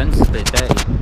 lens is a bit dirty.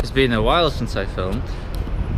It's been a while since I filmed.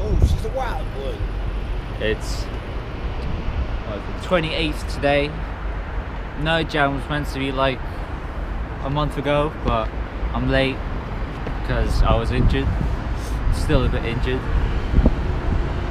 Oh, she's a wild one. It's the 28th today. No jam was meant to be like a month ago, but I'm late because I was injured. Still a bit injured.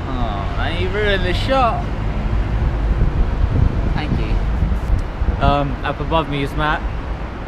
Oh, now you ruined the shot. Thank you. Um, up above me is Matt.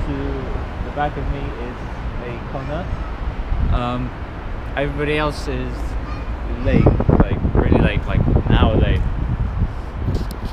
The back of me is a Connor. Um, everybody else is late, like really late, like an hour late.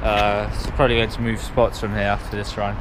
Uh, it's probably going to move spots from here after this run.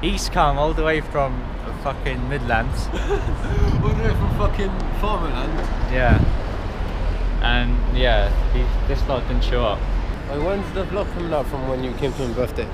He's come all the way from the fucking Midlands. All the way from fucking Farmerland. Yeah. And yeah, he, this lot didn't show up. Wait, when's the vlog coming out from when you came to my birthday?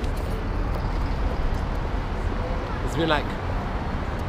It's been like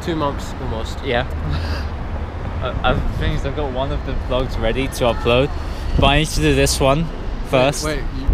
two months almost. Yeah. uh, I think I've got one of the vlogs ready to upload, but I need to do this one first. Wait, you,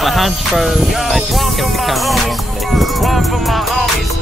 My hands froze. I just kept the camera instantly. One for my homies.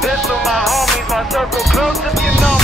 This for my homies. My circle close if you know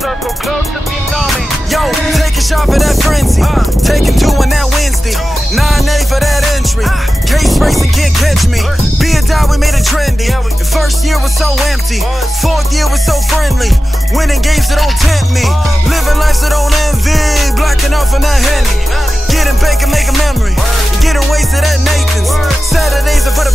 circle close know me. Yo, take a shot for that frenzy. Taking two on that Wednesday. 9A for that entry. Case racing can't catch me. Be it die, we made it trendy. The first year was so empty. Fourth year was so friendly. Winning games that don't tempt me. Living life that don't envy. Blacking off on that Henny. Getting bacon, make a memory. Getting wasted at Nathan's. Saturdays are for the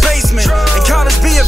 basement. And college be a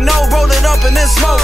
and no, roll it up and then smoke.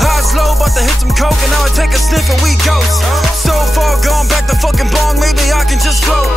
High slow, about to hit some coke and now I take a sniff and we ghost. So far gone back to fucking bong, maybe I can just float.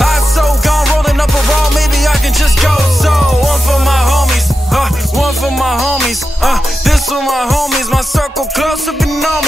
I so gone rolling up a raw, maybe I can just go. So one for my homies, uh, one for my homies, uh, this for my homies, my circle close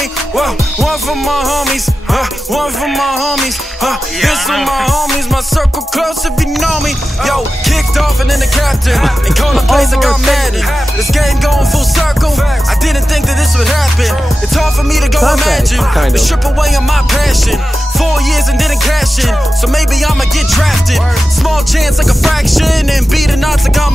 if you know me. Whoa, one for my homies, uh, one for my homies, uh, this for my homies, my circle close if you know me. Yo, kicked off and then the captain, and call the place I got mad in. This game going full circle. I didn't think that this would happen. It's hard for me to go imagine. kind of. strip away on my passion. Four years and didn't cash in, so maybe I'ma get drafted. Small chance like a fraction, and beat the odds like I'm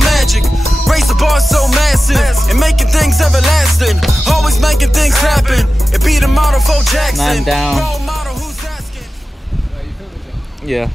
magic. Raise the bar so massive, and making things everlasting. Always making things happen. And be the model for Man down. Model, who's asking? Yeah.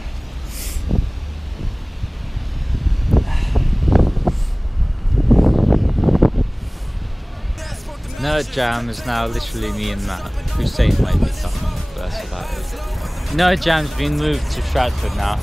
Nerd Jam is now literally me and Matt. Hussein might be talking first about it. Nerd Jam's been moved to Stratford now,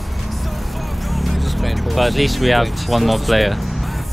just playing horse. but at least we have one more player.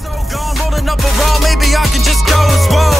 So gone, rolling up a roll, maybe I can just go as well.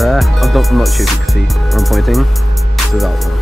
There, I'm not, I'm not sure if you can see where I'm pointing. So that one.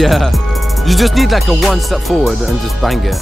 Yeah. You just need like a one step forward and just bang it.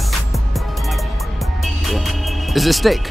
Yeah. Is it stick?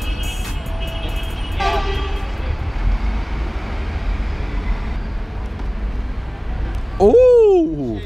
Ooh!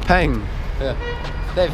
Peng. Yeah. Dave.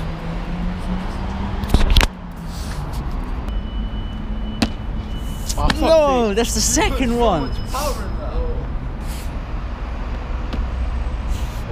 No, that's the second one.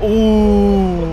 Ooh.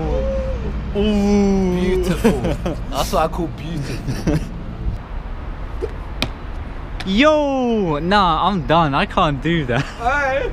Ooh. Beautiful. That's what I call beautiful. Yo, nah, I'm done. I can't do that.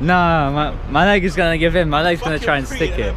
Nah, my, my leg is gonna give in. My leg's gonna try and stick it.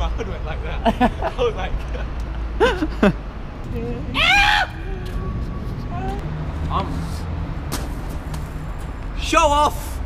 Show off!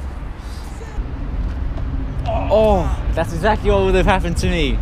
Oh, that's exactly what would have happened to me.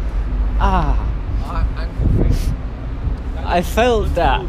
Ah, I felt that.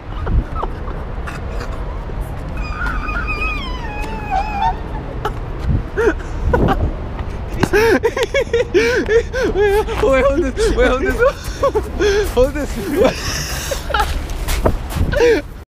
Wait, hold this. Wait, hold this. Hold this.